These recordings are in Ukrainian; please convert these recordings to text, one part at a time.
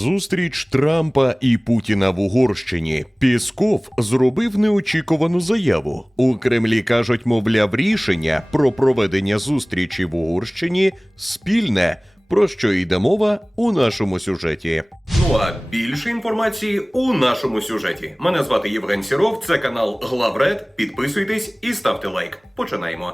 Зустріч Трампа і Путіна в Угорщині. Пісков зробив неочікувану заяву. У Кремлі кажуть, мовляв, рішення про проведення зустрічі в Угорщині спільне. Про що йде мова у нашому сюжеті? Ну а більше інформації у нашому сюжеті. Мене звати Євген Сіров, це канал Главред. Підписуйтесь і ставте лайк. Починаємо.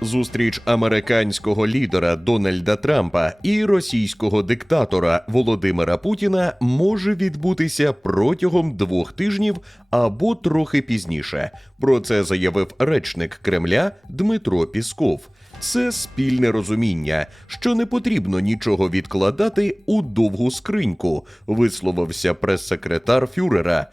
Зустріч американського лідера Дональда Трампа і російського диктатора Володимира Путіна може відбутися протягом двох тижнів або трохи пізніше. Про це заявив речник Кремля Дмитро Пісков. Це спільне розуміння, що не потрібно нічого відкладати у довгу скриньку, висловився прес-секретар Фюрера.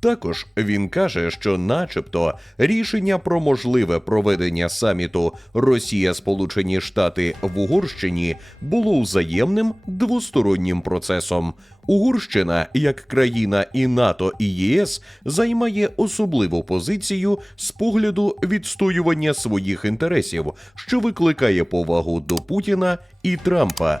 Також він каже, що, начебто, рішення про можливе проведення саміту Росія Сполучені Штати в Угорщині було взаємним двостороннім процесом. Угорщина, як країна і НАТО і ЄС, займає особливу позицію з погляду відстоювання своїх інтересів, що викликає повагу до Путіна і Трампа,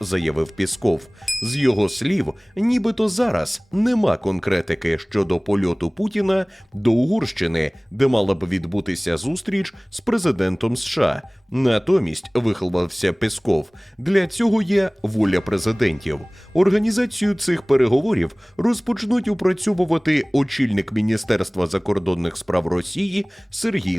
заявив Пісков. З його слів, нібито зараз нема конкретики щодо польоту Путіна до Угорщини, де мала б відбутися зустріч з президентом США. Натомість виховався Песков. Для цього є воля президентів. Організацію цих переговорів розпочнуть опрацьовувати очільник Міністерства закордонних справ Росії Сергій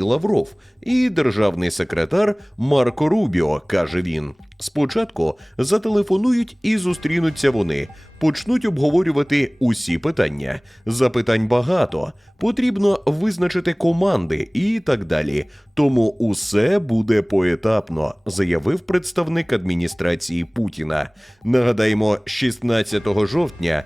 Лавров і державний секретар Марко Рубіо, каже він. Спочатку зателефонують і зустрінуться вони, почнуть обговорювати усі питання. Запитань багато, потрібно визначити команди і так далі. Тому усе буде поетапно, заявив представник адміністрації Путіна. Нагадаємо, 16 жовтня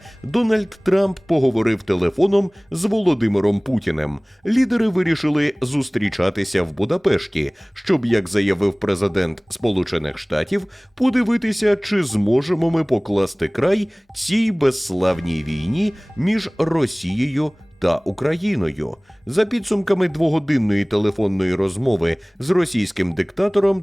Дональд Трамп поговорив телефоном з Володимиром Путіним. Лідери вирішили зустрічатися в Будапешті, щоб, як заявив президент Сполучених Штатів, подивитися, чи зможемо ми покласти край цій безславній війні між Росією та Україною. За підсумками двогодинної телефонної розмови з російським диктатором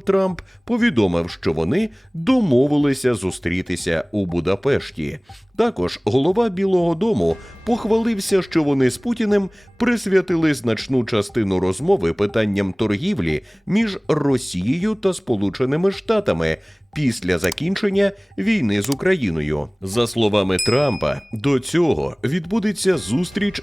Трамп повідомив, що вони домовилися зустрітися у Будапешті. Також голова Білого Дому похвалився, що вони з Путіним присвятили значну частину розмови питанням торгівлі між Росією та Сполученими Штатами після закінчення війни з Україною. За словами Трампа, до цього відбудеться зустріч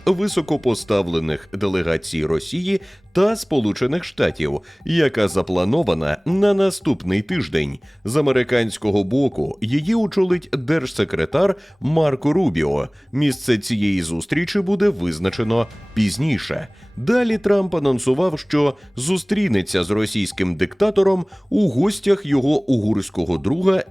високопоставлених делегацій Росії та Сполучених Штатів, яка запланована на наступний тиждень. З американського боку її очолить держсекретар Марко Рубіо. Місце цієї зустрічі буде визначено пізніше. Далі Трамп анонсував, що зустрінеться з російським диктатором у гостях його угорського друга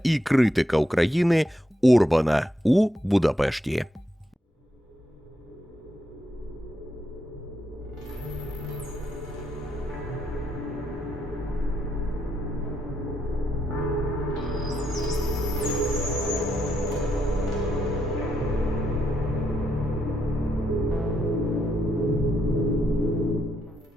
і критика України Орбана у Будапешті.